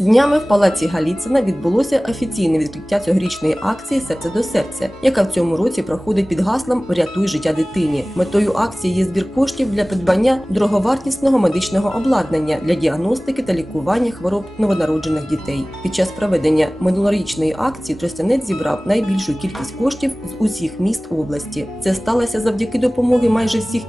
Днями в палаці Галіцина відбулося офіційне відкриття цьогорічної акції Серце до серця, яка в цьому році проходить під гаслом Врятуй життя дитині. Метою акції є збір коштів для придбання дороговартісного медичного обладнання для діагностики та лікування хвороб новонароджених дітей. Під час проведення минулорічної акції Тростянець зібрав найбільшу кількість коштів з усіх міст області. Це сталося завдяки допомоги майже всіх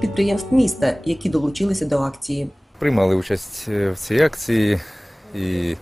підприємств міста, які долучилися до акції. Приймали участь е, в цій акції і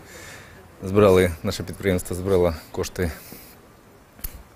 збирали, наше підприємство збирало кошти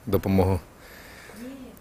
допомогу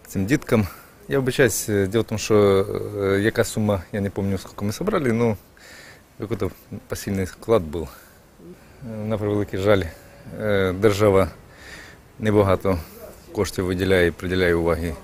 цим діткам. Я вибачаюсь, е, діло в тому, що е, яка сума, я не пам'ятаю, скільки ми зібрали, ну, який-то посильний вклад був. Е, На превеликий жаль, держава небагато коштів виділяє і приділяє уваги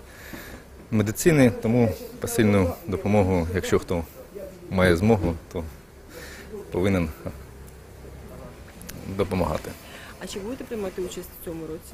медицини, тому посильну допомогу, якщо хто має змогу, то повинен допомагати. А чи будете приймати участь в цьому році?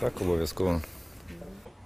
Так, обов'язково.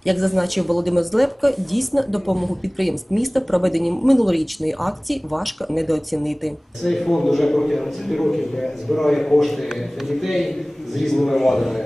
Як зазначив Володимир Злепко, дійсно допомогу підприємств міста в проведенні минулорічної акції важко недооцінити. Цей фонд вже протягом 10 років збирає кошти для дітей з різними вадами.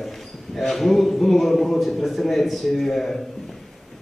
Е, В минулому році Тростянець е,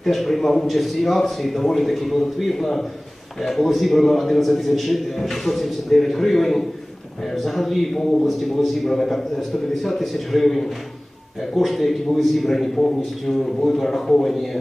теж приймав участь в цій акції, доволі таки колективно. Е, Було зібрано 11 тисяч 679 гривень. Е, Взагалі по області було зібрано 150 тисяч гривень. Е, Кошти, які були зібрані повністю, були перераховані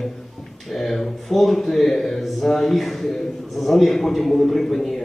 е, в фонд. Е, За, їх, е, за- них потім були придбані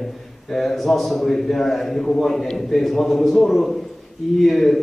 е, засоби для лікування дітей з вадами зору і е,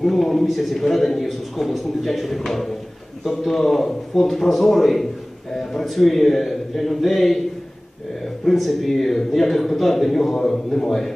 в минулому місяці передані в Сумську обласну дитячу лікарню. Тобто фонд Прозорий е, працює для людей, е, в принципі, ніяких питань для нього немає.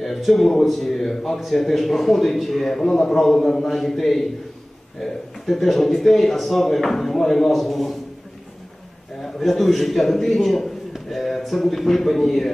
Е, В цьому році акція теж проходить, е, вона направлена на дітей, е, теж на дітей, а саме має назву Врятуй життя дитині. Це будуть придбані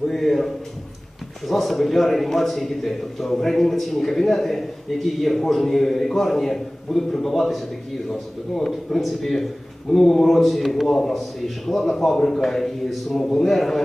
в засоби для реанімації дітей. Тобто в реанімаційні кабінети, які є в кожній лікарні, будуть придбаватися такі засоби. Ну, от, в принципі, в минулому році була у нас і шоколадна фабрика, і Сумобленерго,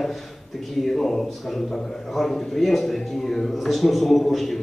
такі, ну, скажімо так, гарні підприємства, які значну суму коштів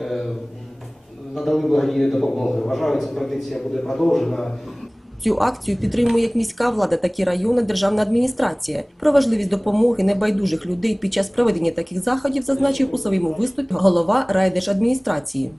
е, надали благодійні допомоги. Вважаю, ця традиція буде продовжена. Цю акцію підтримує як міська влада, так і районна державна адміністрація. Про важливість допомоги небайдужих людей під час проведення таких заходів зазначив у своєму виступі голова райдержадміністрації.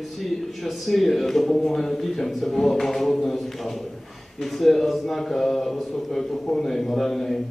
Усі часи допомоги дітям це була благородною справою. І це ознака високої духовної, моральної е,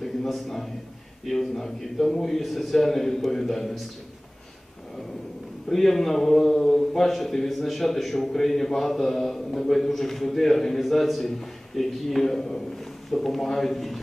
такі наснаги і ознаки. Тому і соціальної відповідальності. Е, Приємно е, бачити, відзначати, що в Україні багато небайдужих людей, організацій, які е, допомагають дітям.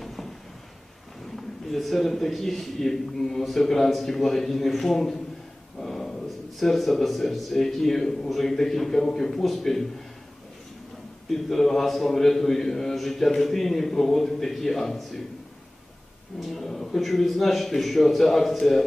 І серед таких і Всеукраїнський благодійний фонд серце до серця, які вже декілька років поспіль під гаслом Рятуй життя дитині проводить такі акції. Е, Хочу відзначити, що ця акція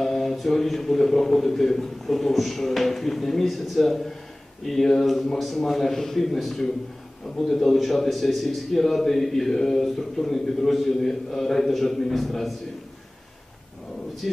е, цьогоріч буде проходити впродовж е, квітня місяця і з максимальною ефективністю буде долучатися і сільські ради, і структурні підрозділи райдержадміністрації. В ці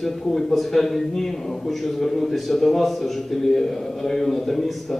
святкові пасхальні дні хочу звернутися до вас, жителі району та міста.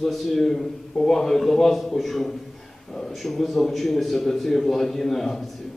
За всією повагою до вас хочу, щоб ви залучилися до цієї благодійної акції.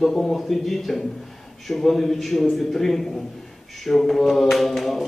Допомогти дітям, щоб вони відчули підтримку, щоб е,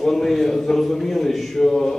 вони зрозуміли, що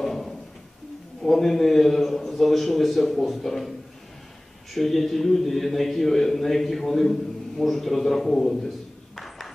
вони не залишилися осторонь, що є ті люди, на, яких вони можуть розраховуватись.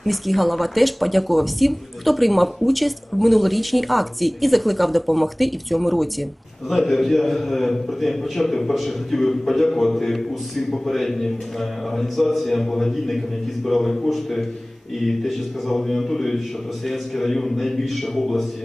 Міський голова теж подякував всім, хто приймав участь в минулорічній акції і закликав допомогти і в цьому році. Знаєте, я е, перед тим почати, вперше хотів би подякувати усім попереднім е, організаціям, благодійникам, які збирали кошти. І те, що сказав Володимир Анатолійович, що Тростянський район найбільше в області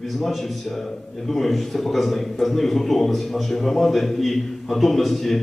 відзначився. Я думаю, що це показник. Показник згуртованості нашої громади і готовності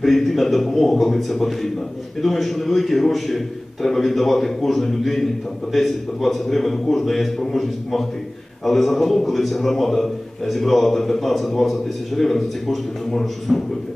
прийти на допомогу, коли це потрібно. Я думаю, що невеликі гроші треба віддавати кожній людині, там по 10, по 20 гривень, у кожної є спроможність допомогти. Але загалом, коли ця громада е, зібрала 15-20 тисяч гривень, за ці кошти вже можна щось купити.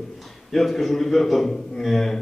Я от скажу відверто, е,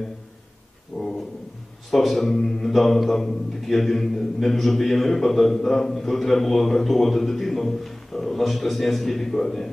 стався недавно там такий один не дуже приємний випадок, да, коли треба було врятовувати дитину е, в нашій Тростянській лікарні.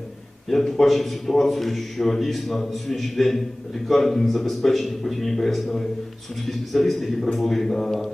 Я побачив ситуацію, що дійсно на сьогоднішній день лікарні не забезпечені, потім мені пояснили сумські спеціалісти, які прибули на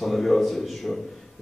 санавіацію, що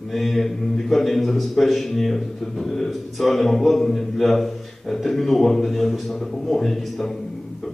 не, лікарні не забезпечені от, е, спеціальним обладнанням для е, термінового надання якоїсь допомоги, якісь там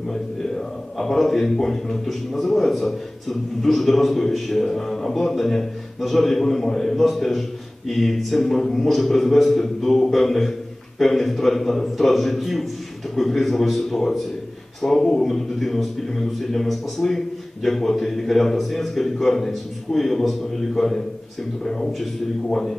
е, апарати, я не пам'ятаю, вони точно називаються. Це дуже дорогостояще е, обладнання. На жаль, його немає. І в нас теж і це може призвести до певних певних втрат, втрат життів в такої кризової ситуації. Слава Богу, ми ту дитину спільними зусиллями спасли. Дякувати лікарям Тасенської лікарні, Сумської обласної лікарні, всім, хто приймав участь у лікуванні.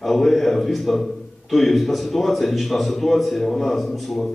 Але, звісно, то є та ситуація, нічна ситуація, вона змусила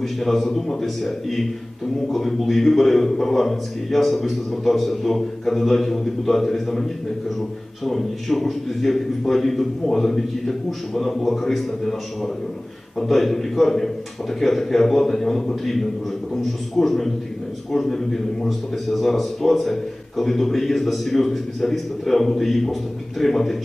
лишній раз задуматися. І тому, коли були вибори парламентські, я особисто звертався до кандидатів у депутати різноманітних, кажу, шановні, якщо хочете зробити якусь благодійну допомогу, зробіть її таку, щоб вона була корисна для нашого району. Отдайте в лікарню, отаке таке обладнання, воно потрібне дуже, тому що з кожною дитиною, з кожною людиною може статися зараз ситуація, коли до приїзду серйозних спеціалістів треба буде її просто підтримати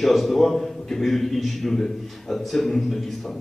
час-два, поки прийдуть інші люди. А це не нужно якісь там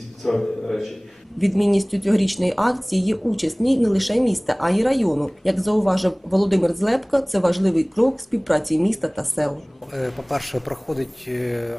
спеціальні речі. Відмінністю цьогорічної акції є участь не лише міста, а й району. Як зауважив Володимир Злепко, це важливий крок співпраці міста та сел. Е, По-перше, проходить е,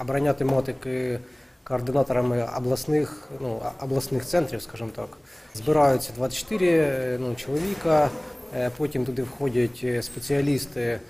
обрання тематики координаторами обласних, ну, обласних центрів, скажімо так. Збираються 24 е, ну, чоловіка, потім туди входять спеціалісти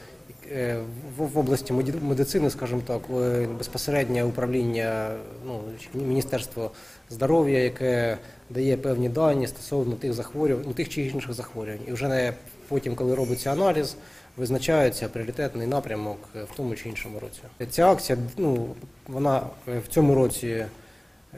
в, в області медицини, скажімо так, е, безпосереднє управління ну, чи Міністерство здоров'я, яке дає певні дані стосовно тих захворювань, ну, тих чи інших захворювань. І вже не потім, коли робиться аналіз, визначається пріоритетний напрямок е, в тому чи іншому році. Ця акція, ну, вона е, в цьому році, е,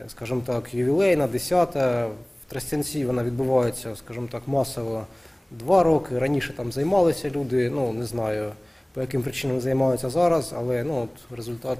скажімо так, ювілейна, 10-та. В Тростянці вона відбувається, скажімо так, масово два роки. Раніше там займалися люди, ну не знаю по яким причинам займаються зараз, але ну, от результат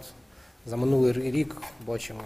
за минулий рік бачимо,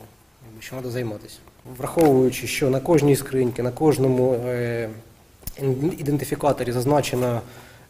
що треба займатися. Враховуючи, що на кожній скриньці, на кожному е, ідентифікаторі зазначено,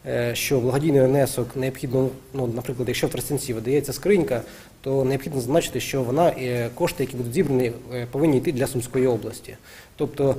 е, що благодійний внесок необхідно, ну, наприклад, якщо в Тростянці видається скринька, то необхідно зазначити, що вона е, кошти, які будуть зібрані, е, повинні йти для Сумської області. Тобто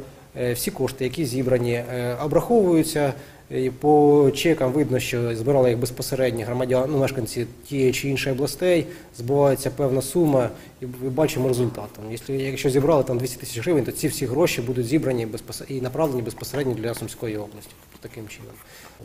всі кошти, які зібрані, е, обраховуються. І по чекам видно, що збирали їх безпосередньо громадяни, ну, мешканці тієї чи іншої областей, збувається певна сума, і бачимо результат. Якщо, якщо зібрали там 200 тисяч гривень, то ці всі гроші будуть зібрані безпос- і направлені безпосередньо для Сумської області. Тобто таким чином.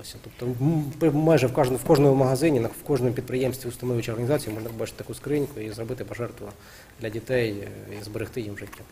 Ось, тобто майже в кожному, в кожному магазині, в кожному підприємстві, установі організації можна побачити таку скриньку і зробити пожертву для дітей е, і зберегти їм життя.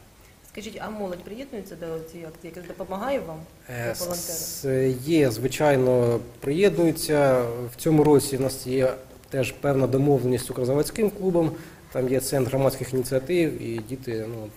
Скажіть, а молодь приєднується до цієї акції? Яка допомагає вам? Е, як волонтери? Є, звичайно, приєднуються. В цьому році у нас є теж певна домовленість з Укрзаводським клубом. Там є центр громадських ініціатив, і діти ну,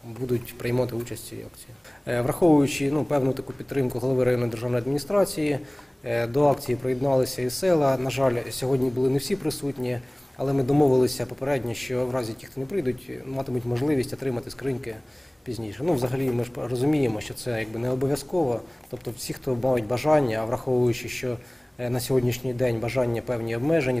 будуть приймати участь в цій акції. Е, Враховуючи ну, певну таку підтримку голови районної державної адміністрації, е, до акції приєдналися і села. На жаль, сьогодні були не всі присутні, але ми домовилися попередньо, що в разі ті, хто не прийдуть, матимуть можливість отримати скриньки пізніше. Ну, взагалі, ми ж розуміємо, що це якби не обов'язково. Тобто, всі, хто мають бажання, враховуючи, що е, на сьогоднішній день бажання певні обмежені,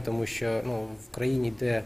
тому що ну, в країні йде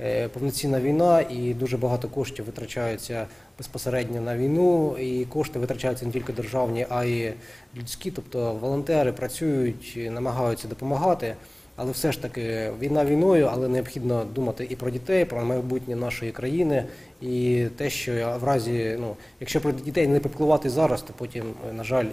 е, повноцінна війна і дуже багато коштів витрачаються безпосередньо на війну, і кошти витрачаються не тільки державні, а й людські. Тобто волонтери працюють, намагаються допомагати. Але все ж таки війна війною, але необхідно думати і про дітей, про майбутнє нашої країни, і те, що в разі, ну, якщо про дітей не попливати зараз, то потім, на жаль,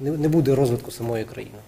не, буде розвитку самої країни.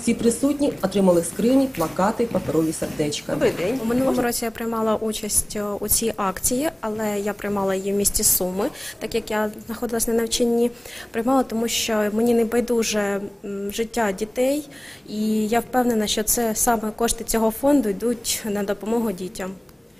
Всі присутні отримали скрині, плакати, паперові сердечка. Добрий день. У минулому році я приймала участь е, у цій акції, але я приймала її в місті Суми, так як я знаходилась на навчанні. Приймала, тому що мені не байдуже життя дітей, і я впевнена, що це саме кошти цього фонду йдуть на допомогу дітям.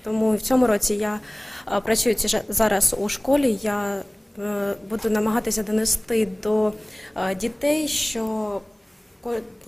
Тому в цьому році я е, працюючи жа- зараз у школі, я е, буду намагатися донести до дітей, що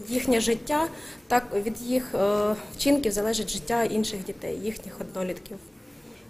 їхнє життя, так від їх е, вчинків залежить життя інших дітей, їхніх однолітків.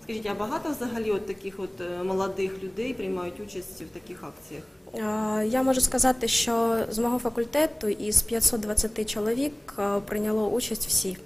Скажіть, а багато взагалі от таких от е, молодих людей приймають участь в таких акціях? Е, Я можу сказати, що з мого факультету із 520 чоловік прийняло участь всі.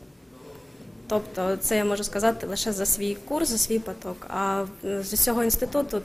Тобто, це я можу сказати лише за свій курс, за свій поток. А з усього інституту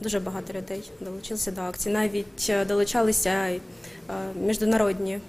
дуже багато людей долучилися до акції. Навіть долучалися міжнародні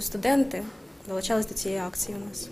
студенти, долучалися до цієї акції у нас.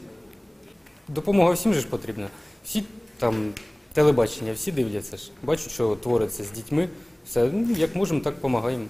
Допомога всім же ж потрібна. Всі там телебачення, всі дивляться ж. Бачать, що твориться з дітьми. Все, ну, як можемо, так допомагаємо.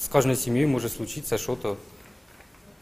З кожною сім'єю може случитися що то.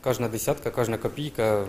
Кожна десятка, кожна копійка,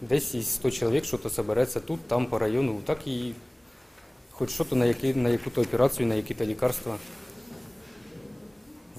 десь із 100 чоловік що то собереться тут, там, по району, так і хоч що то на, які, на яку-то операцію, на які-то лікарства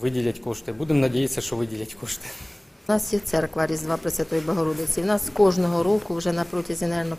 виділять кошти. Будемо надіятися, що виділять кошти. У нас є церква Різдва Пресвятої Богородиці. У нас кожного року вже на протязі, мабуть,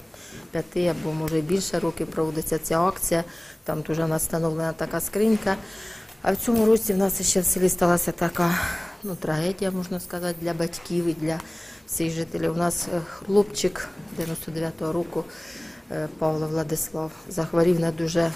п'яти або може більше років проводиться ця акція. Там дуже у встановлена така скринька. А в цьому році в нас ще в селі сталася така ну, трагедія, можна сказати, для батьків і для всіх жителів. У нас е, хлопчик 99-го року е, Павло Владислав захворів на дуже е,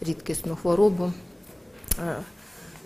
рідкісну хворобу.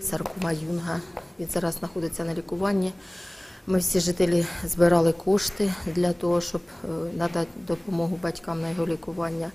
Саркома юнга. Він зараз знаходиться на лікуванні. Ми всі жителі збирали кошти для того, щоб е, надати допомогу батькам на його лікування.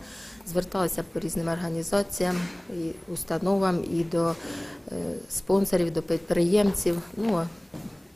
Зверталися по різним організаціям і установам, і до е, спонсорів, до підприємців. Ну,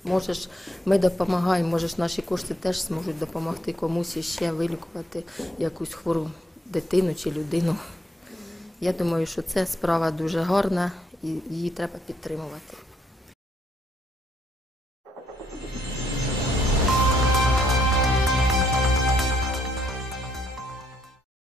можеш, ми допомагаємо, можеш, наші кошти теж зможуть допомогти комусь іще вилікувати якусь хвору дитину чи людину. Я думаю, що це справа дуже гарна і її треба підтримувати.